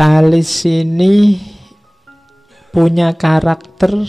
Talis ini punya karakter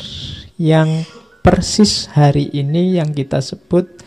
yang persis hari ini yang kita sebut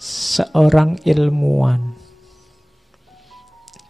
seorang ilmuwan.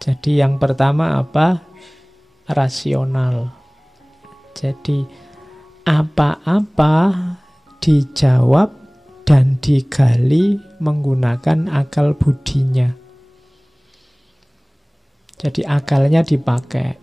Jadi yang pertama apa? Rasional. Jadi apa-apa dijawab dan digali menggunakan akal budinya. Jadi akalnya dipakai.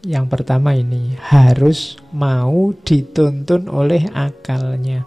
Yang pertama ini harus mau dituntun oleh akalnya.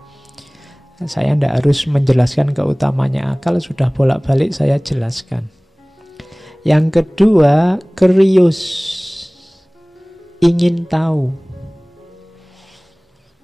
Saya tidak harus menjelaskan keutamanya akal, sudah bolak-balik saya jelaskan. Yang kedua, kerius. Ingin tahu.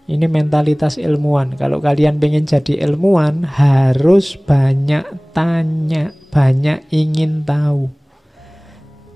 Ini mentalitas ilmuwan. Kalau kalian pengen jadi ilmuwan, harus banyak tanya, banyak ingin tahu.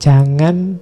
Jangan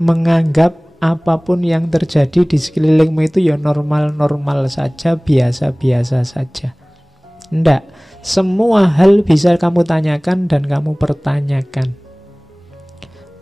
menganggap apa pun yang terjadi di sekelilingmu itu ya normal-normal saja, biasa-biasa saja. Tidak, semua hal bisa kamu tanyakan dan kamu pertanyakan.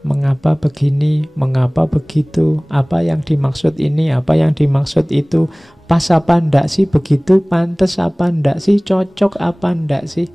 Mengapa begini, mengapa begitu, apa yang dimaksud ini, apa yang dimaksud itu, pas apa ndak sih begitu, pantas apa ndak sih, cocok apa ndak sih.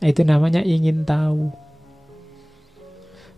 Itu namanya ingin tahu.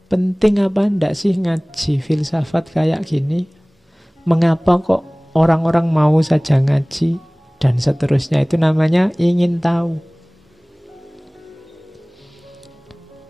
Penting apa ndak sih ngaji filsafat kayak gini? Mengapa kok orang-orang mau saja ngaji dan seterusnya itu namanya ingin tahu.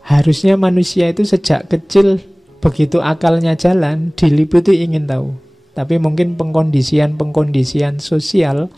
Harusnya manusia itu sejak kecil begitu akalnya jalan diliputi ingin tahu. Tapi mungkin pengkondisian-pengkondisian sosial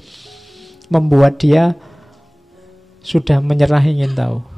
membuat dia sudah menyerah ingin tahu.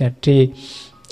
Jadi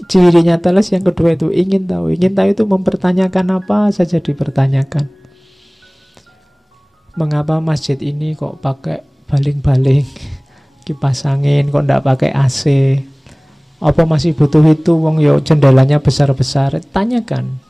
cirinya Thales yang kedua itu ingin tahu. Ingin tahu itu mempertanyakan apa saja dipertanyakan. Mengapa masjid ini kok pakai baling-baling? kipas angin kok ndak pakai AC apa masih butuh itu wong yo jendelanya besar-besar tanyakan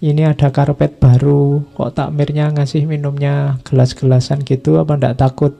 ini ada karpet baru kok takmirnya ngasih minumnya gelas-gelasan gitu apa ndak takut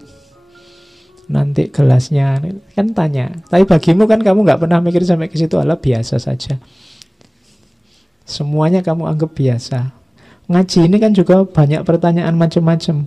nanti gelasnya. Kan tanya. Tapi bagimu kan kamu nggak pernah mikir sampai ke situ. Ala biasa saja. Semuanya kamu anggap biasa. Ngaji ini kan juga banyak pertanyaan macam-macam.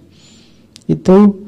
Itu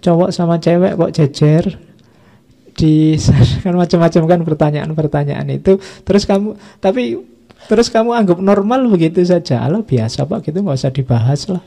cowok sama cewek kok jejer di kan macam-macam kan pertanyaan-pertanyaan itu. Terus kamu tapi terus kamu anggap normal begitu saja. Lo biasa pak gitu nggak usah dibahas lah.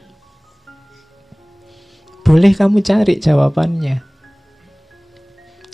Boleh kamu cari jawabannya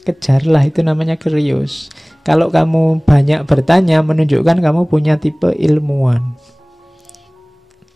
kejarlah itu namanya curious kalau kamu banyak bertanya menunjukkan kamu punya tipe ilmuwan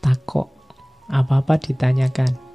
takok apa-apa ditanyakan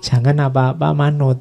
Jangan apa-apa manut.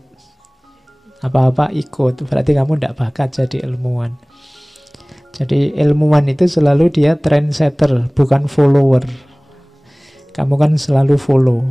Apa-apa ikut. Berarti kamu tidak bakat jadi ilmuwan. Jadi ilmuwan itu selalu dia trendsetter, bukan follower. Kamu kan selalu follow.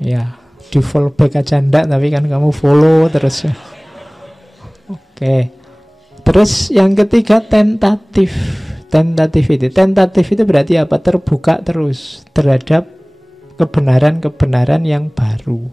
Ya, di follow back aja ndak, tapi kan kamu follow terus. Oke. Terus yang ketiga tentatif. Tentatif itu. Tentatif itu berarti apa? Terbuka terus terhadap kebenaran-kebenaran yang baru.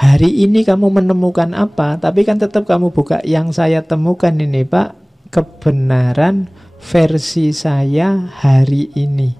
Hari ini kamu menemukan apa, tapi kan tetap kamu buka yang saya temukan ini, Pak, kebenaran versi saya hari ini.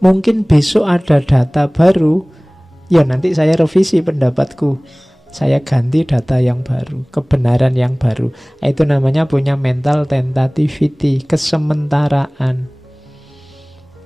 Mungkin besok ada data baru, ya nanti saya revisi pendapatku. Saya ganti data yang baru, kebenaran yang baru. Itu namanya punya mental tentativity, kesementaraan.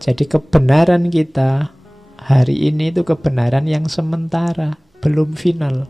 Jadi kebenaran kita hari ini itu kebenaran yang sementara, belum final.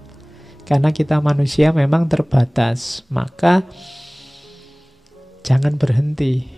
Karena kita manusia memang terbatas, maka jangan berhenti.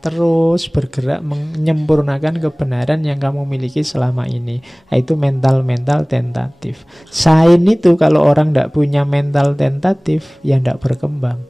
Terus bergerak menyempurnakan kebenaran yang kamu miliki selama ini. Itu mental-mental tentatif. Sain itu kalau orang tidak punya mental tentatif, ya tidak berkembang.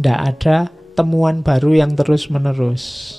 Tidak ada temuan baru yang terus-menerus.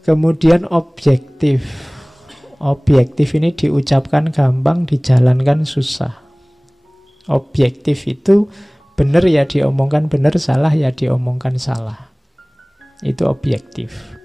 Kemudian objektif. Objektif ini diucapkan gampang, dijalankan susah. Objektif itu benar ya diomongkan benar, salah ya diomongkan salah. Itu objektif.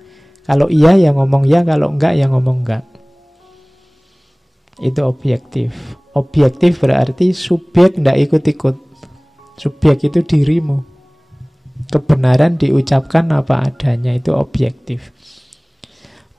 Kalau iya ya ngomong ya, kalau enggak ya ngomong enggak. Itu objektif. Objektif berarti subjek tidak ikut-ikut. Subjek itu dirimu. Kebenaran diucapkan apa adanya itu objektif.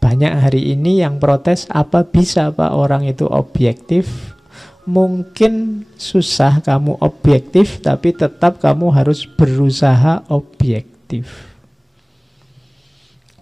Banyak hari ini yang protes apa bisa Pak orang itu objektif? Mungkin susah kamu objektif tapi tetap kamu harus berusaha objektif.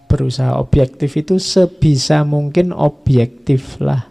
Berusaha objektif itu sebisa mungkin objektif lah.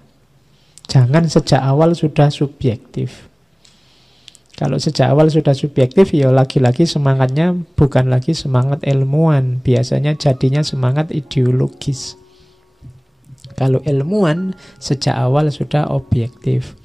Jangan sejak awal sudah subjektif. Kalau sejak awal sudah subjektif, ya lagi-lagi semangatnya bukan lagi semangat ilmuwan. Biasanya jadinya semangat ideologis. Kalau ilmuwan sejak awal sudah objektif.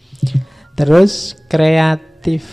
Terus kreatif.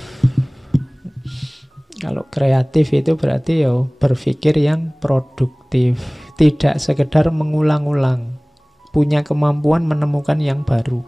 Kalau kreatif itu berarti ya berpikir yang produktif, tidak sekedar mengulang-ulang, punya kemampuan menemukan yang baru.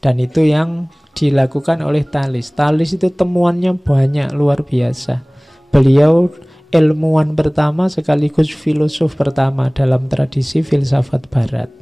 Dan itu yang dilakukan oleh Talis. Talis itu temuannya banyak, luar biasa. Beliau ilmuwan pertama sekaligus filosof pertama dalam tradisi filsafat barat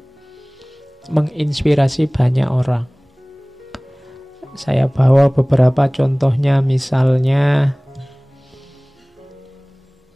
menginspirasi banyak orang. Saya bawa beberapa contohnya, misalnya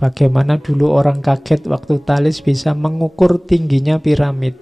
bagaimana dulu orang kaget waktu Talis bisa mengukur tingginya piramid.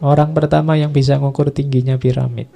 Orang pertama yang bisa mengukur tingginya piramid.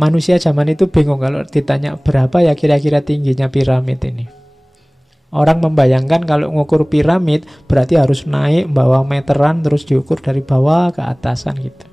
Manusia zaman itu bingung kalau ditanya berapa ya kira-kira tingginya piramid ini. Orang membayangkan kalau ngukur piramid berarti harus naik bawa meteran terus diukur dari bawah ke atasan gitu.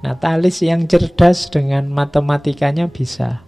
Nah, Talis yang cerdas dengan matematikanya bisa.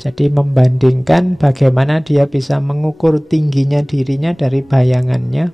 Jadi membandingkan bagaimana dia bisa mengukur tingginya dirinya dari bayangannya.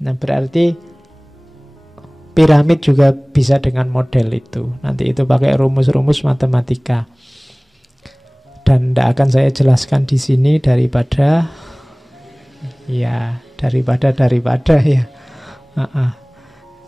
Nah, berarti piramid juga bisa dengan model itu. Nanti itu pakai rumus-rumus matematika dan tidak akan saya jelaskan di sini daripada ya daripada daripada ya uh -uh.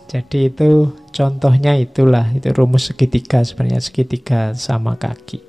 Jadi itu contohnya itulah itu rumus segitiga sebenarnya segitiga sama kaki.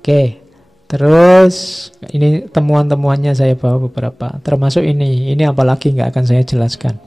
Oke terus ini temuan-temuannya saya bawa beberapa termasuk ini. Ini apalagi nggak akan saya jelaskan.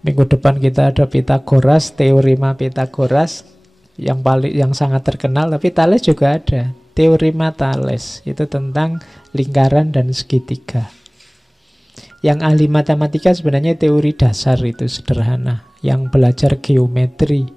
Minggu depan kita ada Pitagoras teorema Pitagoras yang paling yang sangat terkenal tapi Thales juga ada. Teorema Thales itu tentang lingkaran dan segitiga yang ahli matematika sebenarnya teori dasar itu sederhana. Yang belajar geometri.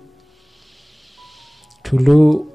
Dulu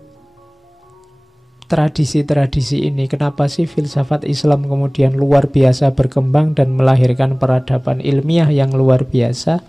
tradisi-tradisi ini kenapa sih filsafat Islam kemudian luar biasa berkembang dan melahirkan peradaban ilmiah yang luar biasa?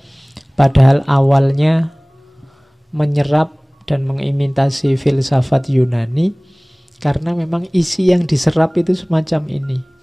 Padahal awalnya menyerap dan mengimitasi filsafat Yunani karena memang isi yang diserap itu semacam ini.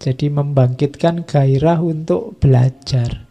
Jadi membangkitkan gairah untuk belajar.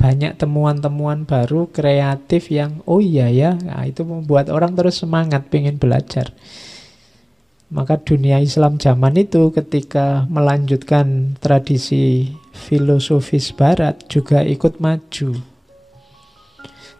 Banyak temuan-temuan baru kreatif yang oh iya ya, nah, itu membuat orang terus semangat pengen belajar. Maka dunia Islam zaman itu ketika melanjutkan tradisi filosofis barat juga ikut maju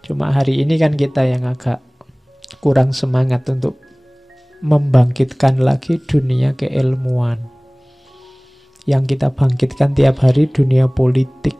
Cuma hari ini kan kita yang agak kurang semangat untuk membangkitkan lagi dunia keilmuan. Yang kita bangkitkan tiap hari dunia politik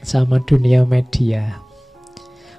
sama dunia media.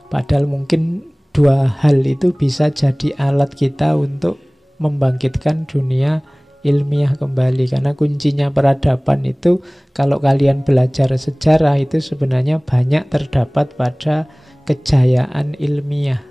Padahal mungkin dua hal itu bisa jadi alat kita untuk membangkitkan dunia ilmiah kembali karena kuncinya peradaban itu kalau kalian belajar sejarah itu sebenarnya banyak terdapat pada kejayaan ilmiah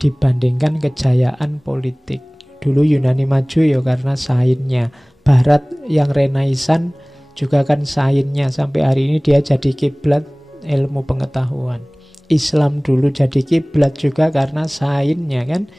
dibandingkan kejayaan politik. Dulu Yunani maju ya karena sainnya. Barat yang renaisan juga kan sainnya sampai hari ini dia jadi kiblat ilmu pengetahuan. Islam dulu jadi kiblat juga karena sainnya kan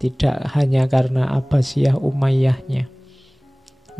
tidak hanya karena Abbasiyah Umayyahnya.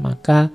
Maka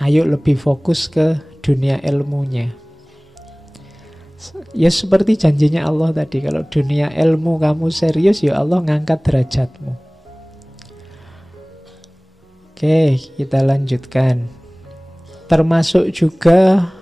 ayo lebih fokus ke dunia ilmunya. Ya seperti janjinya Allah tadi, kalau dunia ilmu kamu serius ya Allah ngangkat derajatmu. Oke, kita lanjutkan. Termasuk juga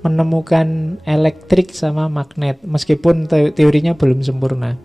menemukan elektrik sama magnet, meskipun teorinya belum sempurna.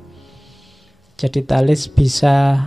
Jadi Thales bisa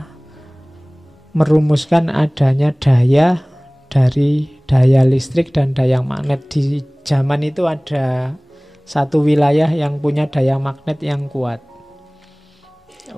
merumuskan adanya daya dari daya listrik dan daya magnet. Di zaman itu ada satu wilayah yang punya daya magnet yang kuat.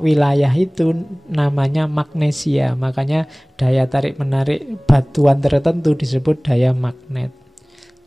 Wilayah itu namanya magnesia, makanya daya tarik menarik batuan tertentu disebut daya magnet.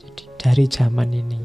Jadi dari zaman ini.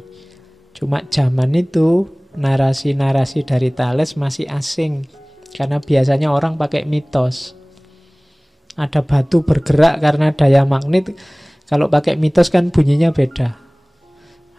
Cuma zaman itu narasi-narasi dari Thales masih asing karena biasanya orang pakai mitos. Ada batu bergerak karena daya magnet. Kalau pakai mitos kan bunyinya beda.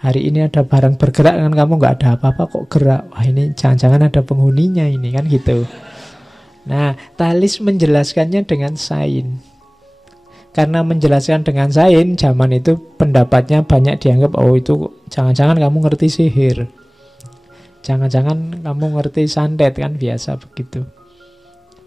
Hari ini ada barang bergerak kan kamu nggak ada apa-apa kok gerak. Wah ini jangan-jangan ada penghuninya ini kan gitu. Nah, Talis menjelaskannya dengan sain. Karena menjelaskan dengan sain, zaman itu pendapatnya banyak dianggap, oh itu jangan-jangan kamu ngerti sihir. Jangan-jangan kamu ngerti santet kan biasa begitu.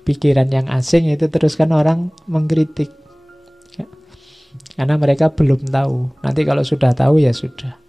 Pikiran yang asing itu terus kan orang mengkritik. Karena mereka belum tahu. Nanti kalau sudah tahu ya sudah.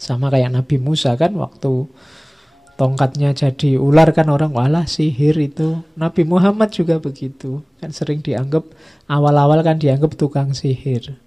Sama kayak Nabi Musa kan waktu tongkatnya jadi ular kan orang walah sihir itu. Nabi Muhammad juga begitu. Kan sering dianggap awal-awal kan dianggap tukang sihir.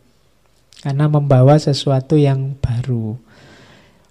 Karena membawa sesuatu yang baru.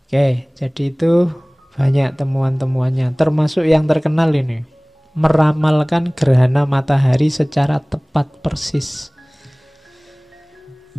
Oke, jadi itu banyak temuan-temuannya. Termasuk yang terkenal ini. Meramalkan gerhana matahari secara tepat persis.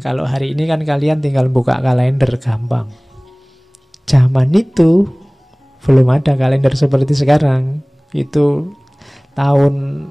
Kalau hari ini kan kalian tinggal buka kalender gampang. Zaman itu belum ada kalender seperti sekarang. Itu tahun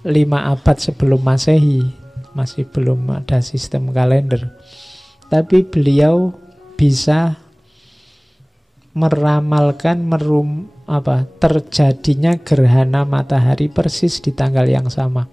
5 abad sebelum Masehi, masih belum ada sistem kalender. Tapi beliau bisa meramalkan merum apa terjadinya gerhana matahari persis di tanggal yang sama.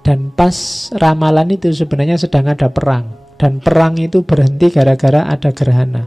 Dan pas ramalan itu sebenarnya sedang ada perang dan perang itu berhenti gara-gara ada gerhana.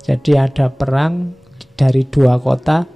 Jadi ada perang dari dua kota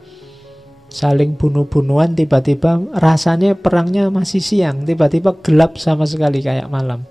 saling bunuh-bunuhan tiba-tiba rasanya perangnya masih siang tiba-tiba gelap sama sekali kayak malam.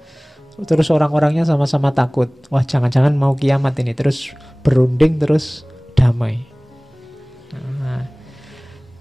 Terus orang-orangnya sama-sama takut. Wah jangan-jangan mau kiamat ini. Terus berunding terus damai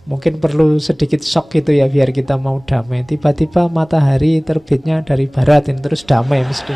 mungkin perlu sedikit shock gitu ya biar kita mau damai tiba-tiba matahari terbitnya dari barat ini terus damai mesti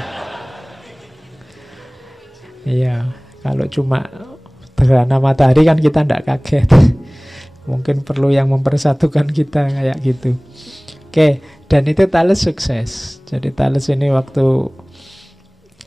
iya kalau cuma gerhana matahari kan kita tidak kaget. Mungkin perlu yang mempersatukan kita kayak gitu. Oke, dan itu Thales sukses. Jadi Thales ini waktu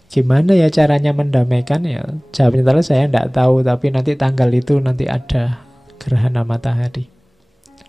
gimana ya caranya mendamaikan ya jawabnya Thales saya tidak tahu tapi nanti tanggal itu nanti ada gerhana matahari.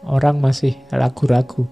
Orang masih ragu-ragu.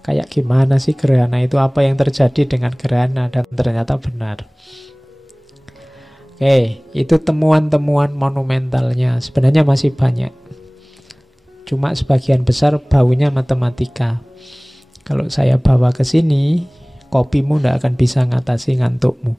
Kayak gimana sih gerhana itu apa yang terjadi dengan gerhana dan ternyata benar. Oke, itu temuan-temuan monumentalnya. Sebenarnya masih banyak. Cuma sebagian besar baunya matematika. Kalau saya bawa ke sini, kopimu tidak akan bisa ngatasi ngantukmu.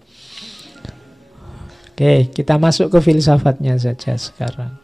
Oke, kita masuk ke filsafatnya saja sekarang.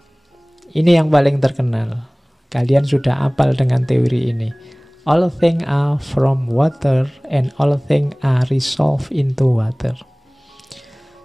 Ini yang paling terkenal. Kalian sudah apal dengan teori ini. All things are from water and all things are resolved into water.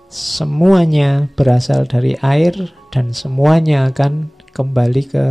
Semuanya berasal dari air dan semuanya akan kembali ke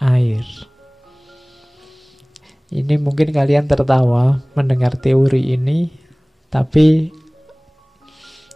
air. Ini mungkin kalian tertawa mendengar teori ini, tapi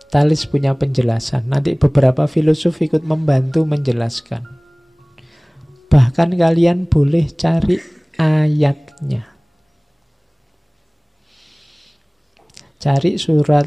Talis punya penjelasan. Nanti beberapa filosof ikut membantu menjelaskan. Bahkan kalian boleh cari ayatnya. Cari surat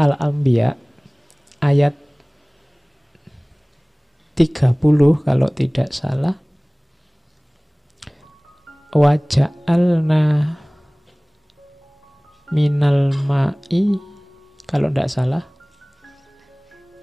Al-Anbiya ayat 30 kalau tidak salah waja'alna minal ma'i kalau tidak salah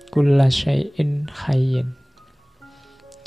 kulla syai'in hayyin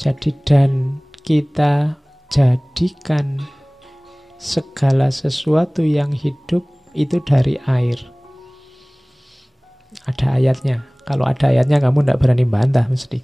jadi dan kita jadikan segala sesuatu yang hidup itu dari air ada ayatnya. Kalau ada ayatnya kamu tidak berani bantah mesti.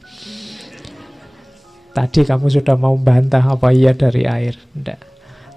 Tadi kamu sudah mau bantah apa iya dari air. Tidak.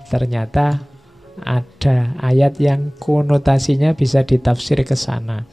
Ternyata ada ayat yang konotasinya bisa ditafsir ke sana.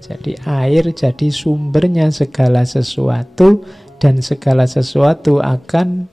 Jadi air jadi sumbernya segala sesuatu dan segala sesuatu akan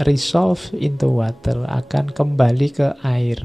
resolve into water, akan kembali ke air.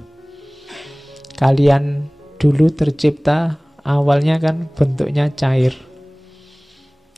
Kalian dulu tercipta awalnya kan bentuknya cair.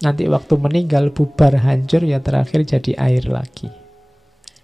Nanti waktu meninggal bubar hancur ya terakhir jadi air lagi.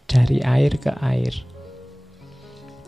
Dari air ke air.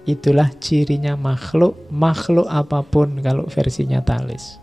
Itulah cirinya makhluk, makhluk apa pun kalau versinya Talis.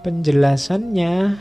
Penjelasannya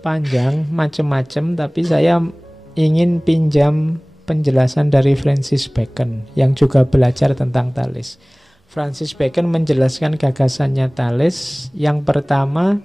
panjang, macam-macam, tapi saya ingin pinjam penjelasan dari Francis Bacon yang juga belajar tentang Talis. Francis Bacon menjelaskan gagasannya Thales. Yang pertama,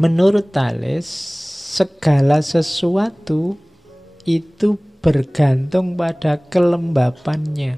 menurut Thales, segala sesuatu itu bergantung pada kelembapannya.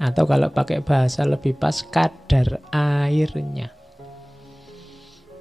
Atau kalau pakai bahasa lebih pas, kadar airnya.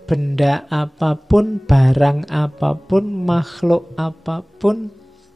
Benda apa pun, barang apa pun, makhluk apa pun,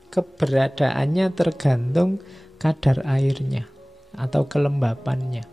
keberadaannya tergantung kadar airnya atau kelembapannya.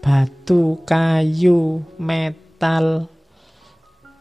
Batu, kayu, metal,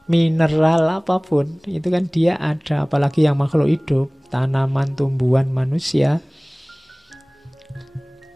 mineral apa pun itu kan dia ada apalagi yang makhluk hidup, tanaman, tumbuhan, manusia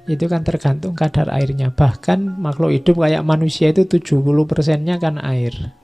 itu kan tergantung kadar airnya. Bahkan makhluk hidup kayak manusia itu 70 persennya kan air.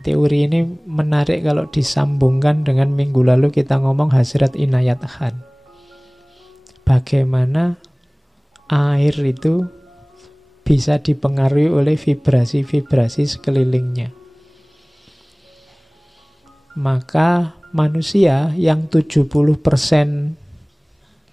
Teori ini menarik kalau disambungkan dengan minggu lalu kita ngomong Hasrat Inayat Khan bagaimana air itu bisa dipengaruhi oleh vibrasi-vibrasi sekelilingnya. Maka manusia yang 70%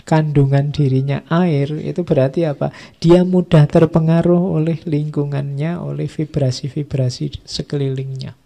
kandungan dirinya air itu berarti apa? Dia mudah terpengaruh oleh lingkungannya, oleh vibrasi-vibrasi sekelilingnya.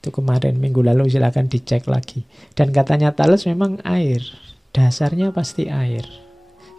Itu kemarin minggu lalu silahkan dicek lagi. Dan katanya Thales memang air. Dasarnya pasti air.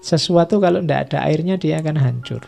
Sesuatu kalau tidak ada airnya dia akan hancur.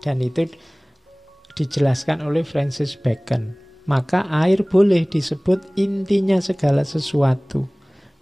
Dan itu dijelaskan oleh Francis Bacon. Maka air boleh disebut intinya segala sesuatu.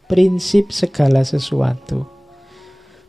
Prinsip segala sesuatu.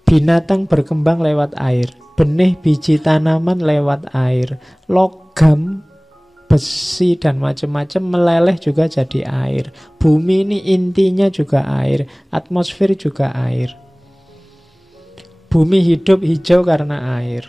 Binatang berkembang lewat air. Benih biji tanaman lewat air. Logam besi dan macam-macam meleleh juga jadi air. Bumi ini intinya juga air, atmosfer juga air. Bumi hidup hijau karena air.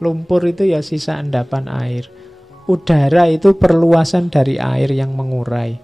Lumpur itu ya sisa endapan air. Udara itu perluasan dari air yang mengurai.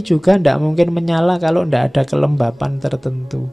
Juga tidak mungkin menyala kalau tidak ada kelembapan tertentu.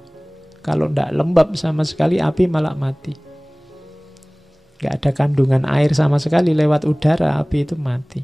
Kalau tidak lembab sama sekali api malah mati. Nggak ada kandungan air sama sekali lewat udara api itu mati.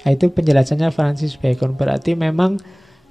Nah, itu penjelasannya Francis Bacon. Berarti memang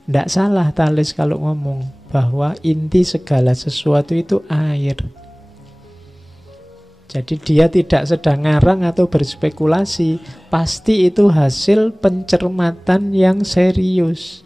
tidak salah Thales kalau ngomong bahwa inti segala sesuatu itu air jadi dia tidak sedang ngarang atau berspekulasi pasti itu hasil pencermatan yang serius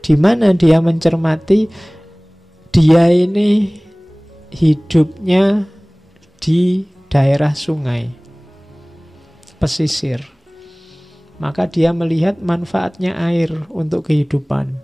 di mana dia mencermati dia ini hidupnya di daerah sungai, pesisir. Maka dia melihat manfaatnya air untuk kehidupan.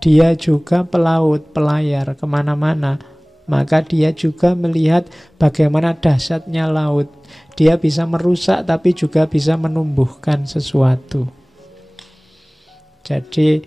Dia juga pelaut, pelayar ke mana-mana. Maka dia juga melihat bagaimana dahsyatnya laut. Dia bisa merusak tapi juga bisa menumbuhkan sesuatu. Jadi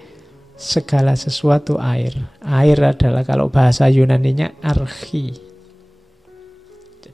segala sesuatu air. Air adalah kalau bahasa Yunaninya archi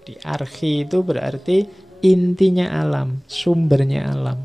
jadi archi itu berarti intinya alam, sumbernya alam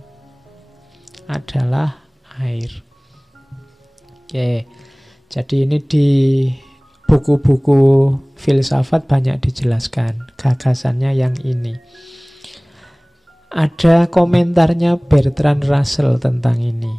adalah air. Oke, jadi ini di buku-buku filsafat banyak dijelaskan gagasannya yang ini. Ada komentarnya Bertrand Russell tentang ini.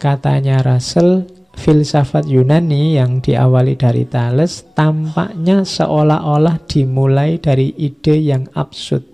Katanya Russell, filsafat Yunani yang diawali dari Thales tampaknya seolah-olah dimulai dari ide yang absurd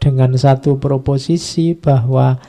dengan satu proposisi bahwa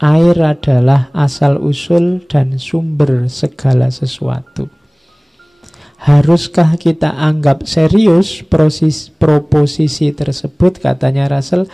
air adalah asal-usul dan sumber segala sesuatu. Haruskah kita anggap serius proses, proposisi tersebut katanya Russell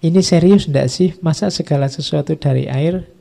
ini serius tidak sih masa segala sesuatu dari air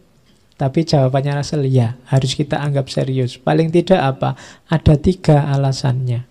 tapi jawabannya Russell ya, harus kita anggap serius. Paling tidak apa? Ada tiga alasannya.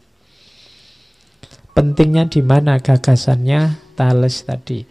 Pentingnya di mana gagasannya Thales tadi.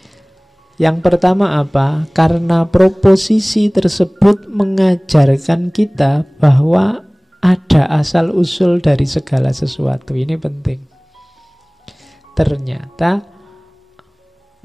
Yang pertama apa? Karena proposisi tersebut mengajarkan kita bahwa ada asal usul dari segala sesuatu. Ini penting. Ternyata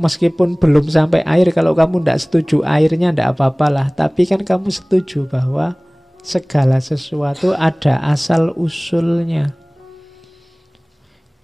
meskipun belum sampai air, kalau kamu tidak setuju airnya tidak apa-apalah. Tapi kan kamu setuju bahwa segala sesuatu ada asal usulnya.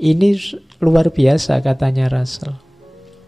Ini luar biasa katanya Russell.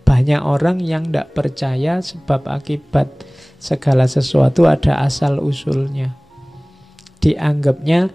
Banyak orang yang tidak percaya sebab akibat segala sesuatu ada asal usulnya dianggapnya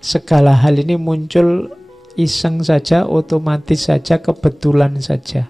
segala hal ini muncul iseng saja, otomatis saja, kebetulan saja.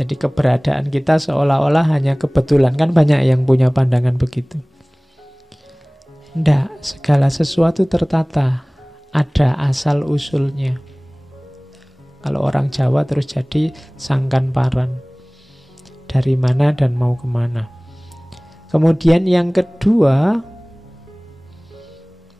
Jadi keberadaan kita seolah-olah hanya kebetulan. Kan banyak yang punya pandangan begitu. Tidak, segala sesuatu tertata. Ada asal-usulnya. Kalau orang Jawa terus jadi sangkan paran. Dari mana dan mau ke mana. Kemudian yang kedua,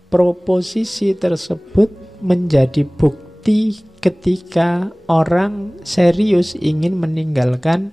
proposisi tersebut menjadi bukti ketika orang serius ingin meninggalkan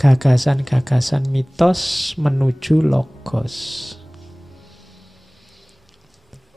gagasan-gagasan mitos menuju logos.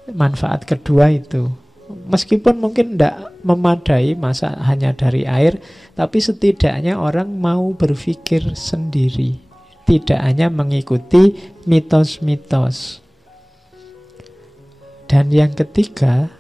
Manfaat kedua itu, meskipun mungkin tidak memadai masa hanya dari air, tapi setidaknya orang mau berpikir sendiri tidak hanya mengikuti mitos-mitos. Dan yang ketiga,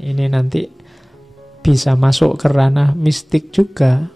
ini nanti bisa masuk ke ranah mistik juga.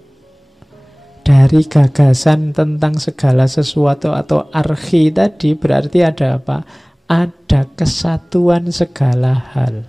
Dari gagasan tentang segala sesuatu atau archi tadi berarti ada apa? Ada kesatuan segala hal.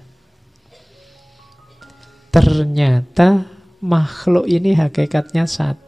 Ternyata makhluk ini hakikatnya satu.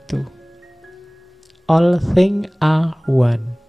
All things are one.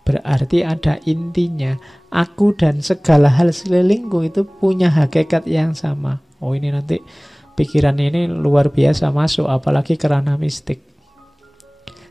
Berarti ada intinya. Aku dan segala hal sekelilingku itu punya hakikat yang sama. Oh ini nanti pikiran ini luar biasa masuk. Apalagi kerana mistik.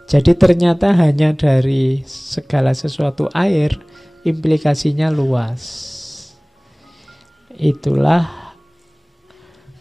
Jadi ternyata hanya dari segala sesuatu air implikasinya luas. Itulah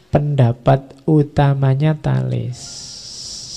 pendapat utamanya Thales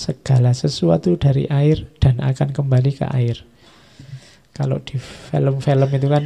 segala sesuatu dari air dan akan kembali ke air. Kalau di film-film itu kan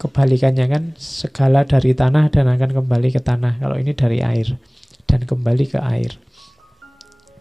kebalikannya kan segala dari tanah dan akan kembali ke tanah. Kalau ini dari air dan kembali ke air.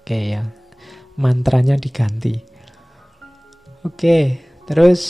Oke ya. Mantranya diganti. Oke, terus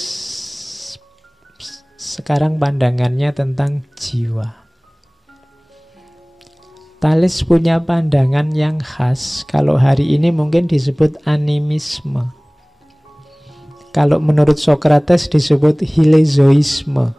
sekarang pandangannya tentang jiwa. Thales punya pandangan yang khas. Kalau hari ini mungkin disebut animisme. Kalau menurut Socrates disebut hilezoisme.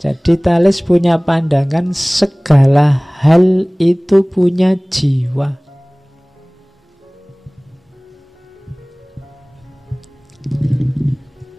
Jadi Thales punya pandangan segala hal itu punya jiwa.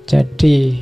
Jadi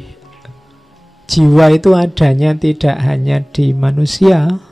jiwa itu adanya tidak hanya di manusia,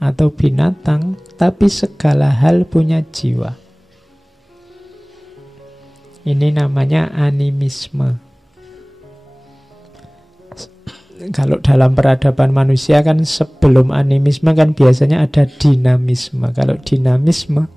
atau binatang, tapi segala hal punya jiwa. Ini namanya animisme. Kalau dalam peradaban manusia kan sebelum animisme kan biasanya ada dinamisme. Kalau dinamisme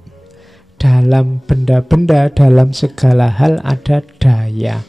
dalam benda-benda, dalam segala hal ada daya.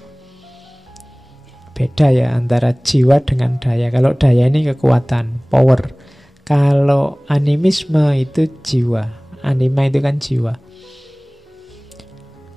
Beda ya antara jiwa dengan daya. Kalau daya ini kekuatan, power. Kalau animisme itu jiwa, anima itu kan jiwa.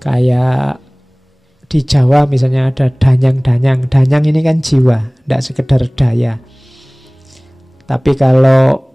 Kayak di Jawa misalnya ada danyang-danyang. Danyang ini kan jiwa, tidak sekedar daya. Tapi kalau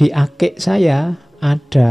di akik saya ada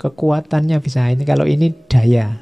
kekuatannya bisa ini kalau ini daya,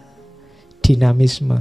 dinamisme.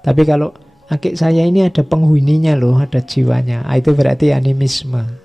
Tapi kalau akik saya ini ada penghuninya loh, ada jiwanya. Ah, itu berarti animisme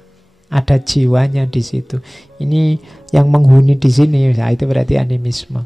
ada jiwanya di situ. Ini yang menghuni di sini, nah itu berarti animisme.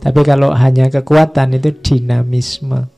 Tapi kalau hanya kekuatan itu dinamisme.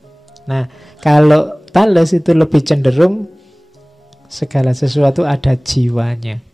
Nah, kalau Thales itu lebih cenderung segala sesuatu ada jiwanya.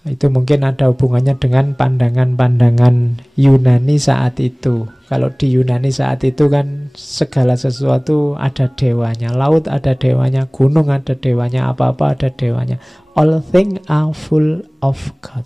Itu mungkin ada hubungannya dengan pandangan-pandangan Yunani saat itu. Kalau di Yunani saat itu kan segala sesuatu ada dewanya. Laut ada dewanya, gunung ada dewanya, apa-apa ada dewanya. All things are full of God.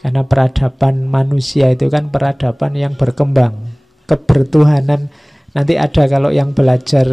Karena peradaban manusia itu kan peradaban yang berkembang. Kebertuhanan nanti ada kalau yang belajar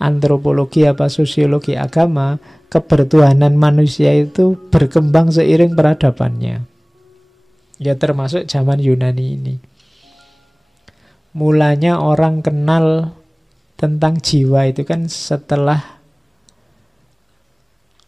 antropologi apa sosiologi agama, kebertuhanan manusia itu berkembang seiring peradabannya. Ya termasuk zaman Yunani ini. Mulanya orang kenal tentang jiwa itu kan setelah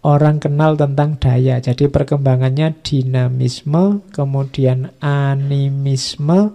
orang kenal tentang daya. Jadi perkembangannya dinamisme, kemudian animisme,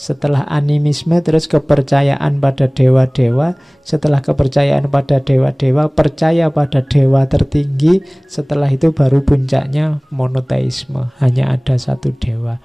setelah animisme terus kepercayaan pada dewa-dewa, setelah kepercayaan pada dewa-dewa, percaya pada dewa tertinggi, setelah itu baru puncaknya monoteisme, hanya ada satu dewa.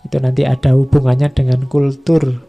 Itu nanti ada hubungannya dengan kultur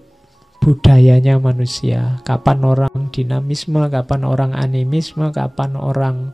budayanya manusia. Kapan orang dinamisme, kapan orang animisme, kapan orang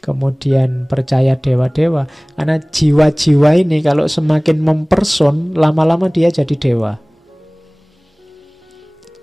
kemudian percaya dewa-dewa. Karena jiwa-jiwa ini kalau semakin memperson, lama-lama dia jadi dewa.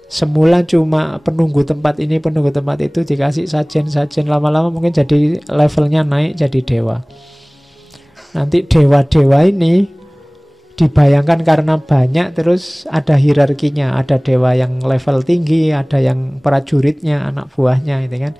Semula cuma penunggu tempat ini, penunggu tempat itu dikasih sajen-sajen lama-lama mungkin jadi levelnya naik jadi dewa. Nanti dewa-dewa ini dibayangkan karena banyak terus ada hierarkinya, ada dewa yang level tinggi, ada yang prajuritnya, anak buahnya gitu kan.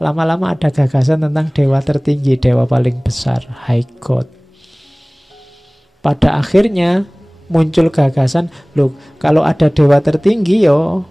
Lama-lama ada gagasan tentang dewa tertinggi, dewa paling besar, High God. Pada akhirnya muncul gagasan, loh kalau ada dewa tertinggi yo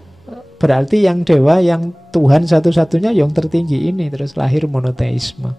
berarti yang dewa yang Tuhan satu-satunya yang tertinggi ini terus lahir monoteisme.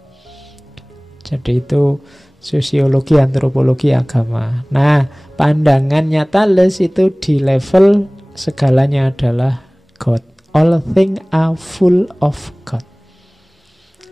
Jadi itu sosiologi antropologi agama. Nah, pandangannya Thales itu di level segalanya adalah God. All things are full of God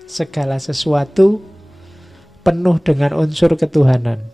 segala sesuatu penuh dengan unsur ketuhanan.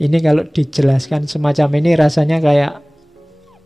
Ini kalau dijelaskan semacam ini rasanya kayak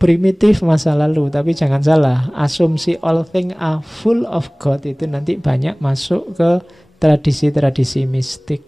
primitif masa lalu, tapi jangan salah, asumsi all things are full of God itu nanti banyak masuk ke tradisi-tradisi mistik.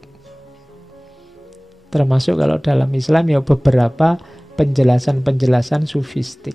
Termasuk kalau dalam Islam ya beberapa penjelasan-penjelasan sufistik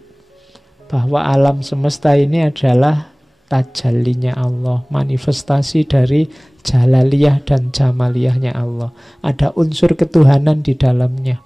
bahwa alam semesta ini adalah tajallinya Allah, manifestasi dari jalaliyah dan jamaliyahnya Allah. Ada unsur ketuhanan di dalamnya.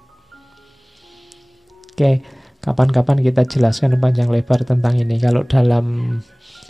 Oke, kapan-kapan kita jelaskan panjang lebar tentang ini. Kalau dalam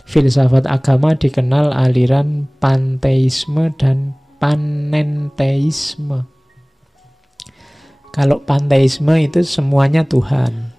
filsafat agama dikenal aliran panteisme dan panenteisme. Kalau panteisme itu semuanya Tuhan.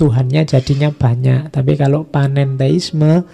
Tuhannya jadinya banyak. Tapi kalau panenteisme,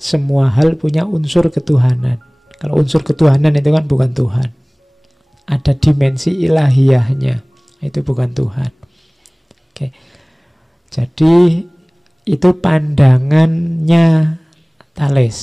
semua hal punya unsur ketuhanan. Kalau unsur ketuhanan itu kan bukan Tuhan. Ada dimensi ilahiyahnya. Itu bukan Tuhan. Oke. Jadi itu pandangannya Thales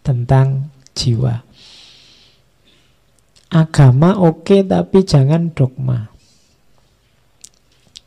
tentang jiwa. Agama oke okay, tapi jangan dogma.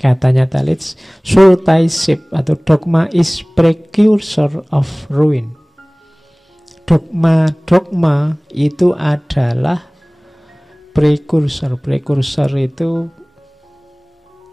Katanya Talits, sultaisip atau dogma is precursor of ruin. Dogma-dogma itu adalah precursor. Precursor itu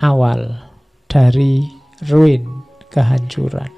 awal dari ruin, kehancuran.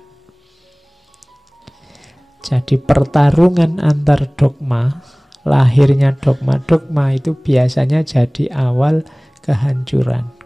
Jadi pertarungan antar dogma, lahirnya dogma-dogma itu biasanya jadi awal kehancuran.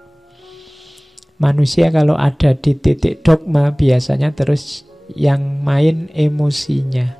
Manusia kalau ada di titik dogma biasanya terus yang main emosinya.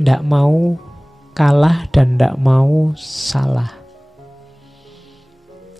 Tidak mau kalah dan tidak mau salah.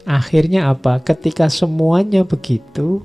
Akhirnya apa? Ketika semuanya begitu,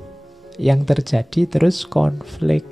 yang terjadi terus konflik.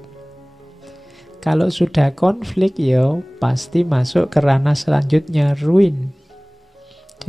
Kalau sudah konflik ya pasti masuk ke ranah selanjutnya ruin.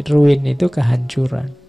Ruin itu kehancuran.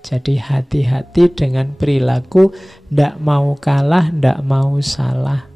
Jadi hati-hati dengan perilaku Tidak mau kalah, tidak mau salah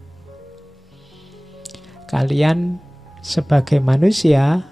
Kalian sebagai manusia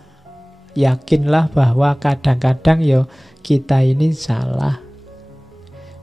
Yakinlah bahwa kadang-kadang yo kita ini salah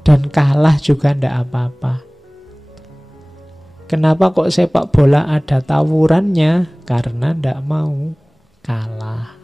Dan kalah juga tidak apa-apa Kenapa kok sepak bola ada tawurannya? Karena ndak mau kalah.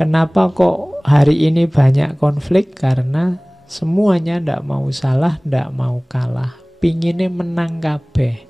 Kenapa kok hari ini banyak konflik? Karena semuanya ndak mau salah, ndak mau kalah. Pinginnya menang kabeh.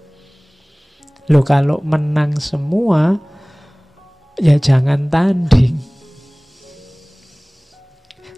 Loh kalau menang semua, ya jangan tanding.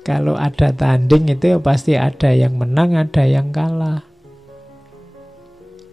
Kalau ada tanding itu ya pasti ada yang menang, ada yang kalah.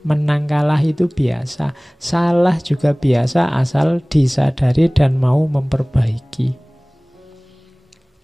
Menang kalah itu biasa, salah juga biasa asal disadari dan mau memperbaiki.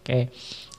Oke,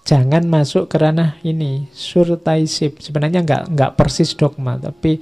jangan masuk ke ranah ini surtaisip. Sebenarnya nggak nggak persis dogma, tapi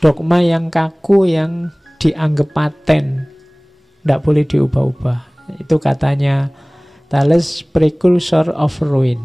dogma yang kaku yang dianggap paten, nggak boleh diubah-ubah. Itu katanya Thales precursor of ruin.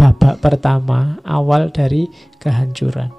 Babak pertama awal dari kehancuran.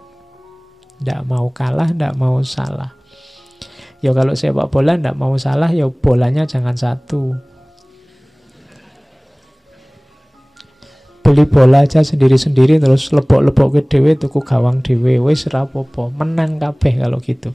Tidak mau kalah, tidak mau salah. Ya kalau sepak bola tidak mau salah, ya bolanya jangan satu. Beli bola aja sendiri-sendiri terus lebok-lebok ke dewe tuku gawang dewe wis rapopo menang kabeh kalau gitu.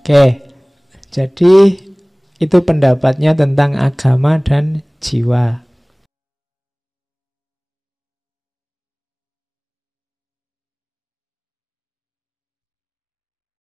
Oke. Jadi itu pendapatnya tentang agama dan jiwa.